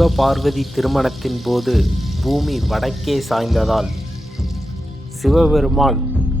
சிவபார்வதி திருமணத்தின் போது பூமி வடக்கே சாய்ந்ததால் சிவபெருமான்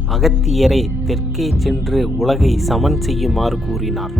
அகத்தியரை தெற்கே சென்று உலகை சமன் செய்யுமாறு கூறினார்.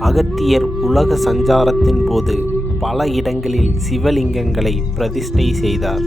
அகத்தியர் உலக சஞ்சாரத்தின் போது பல இடங்களில் சிவலிங்கங்களை பிரதிஷ்டை செய்தார்.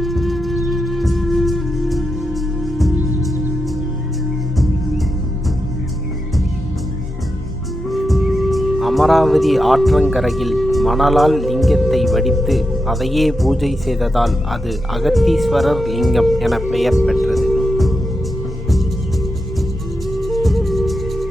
அமராவதி ஆற்றங்கரையில் மணலால் லிங்கத்தை வடித்து அதையே பூஜை செய்ததால் அது அகத்தீஸ்வரர் லிங்கம் என பெயர் பெற்றது.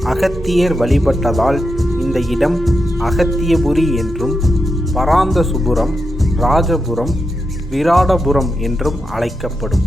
அகத்தியர் வழிபட்டதால் இந்த இடம் அகத்தியபுரி என்றும் பராந்தசுபுரம் ராஜபுரம் விராடபுரம் என்றும் அழைக்கப்படும்.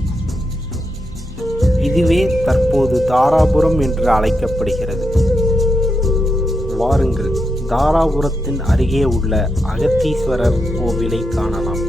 இதுவே தற்போது தாராபுரம் என்று அழைக்கப்படுகிறது. வாருங்கள். தாராபுரத்தின் அருகே உள்ள அகத்தீஸ்வரர் கோவிலை காணலாம்.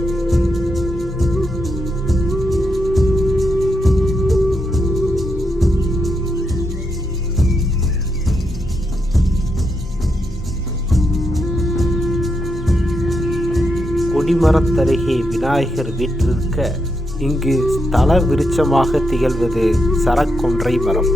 கொடிமரத்தருகே விநாயகர் வீற்றிருக்க இங்கு ஸ்தல விருட்சமாக திகழ்வது சரக்கொன்றை மரம்.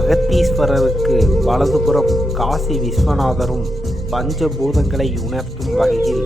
அகத்தீஸ்வரருக்கு வலதுபுறம் காசி விஸ்வநாதரும் பஞ்சபூதங்களை உணர்த்தும் வகையில்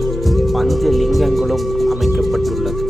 பஞ்சலிங்கங்களும் அமைக்கப்பட்டுள்ளது.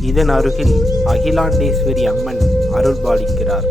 இதன் அருகில் அகிலாண்டேஸ்வரி அம்மன் அருள்பாலிக்கிறார்.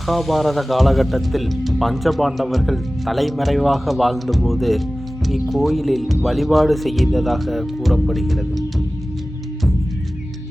மகாபாரத காலகட்டத்தில் பஞ்சபாண்டவர்கள் தலைமறைவாக வாழ்ந்தபோது இக்கோயிலில் வழிபாடு செய்ததாக கூறப்படுகிறது.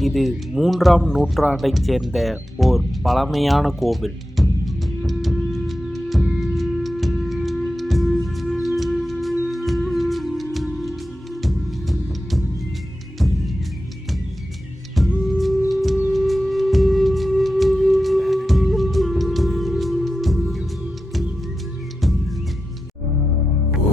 இது மூன்றாம் நூற்றாண்டைச் சேர்ந்த ஓர் பழமையான கோவில்.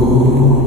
Ooh.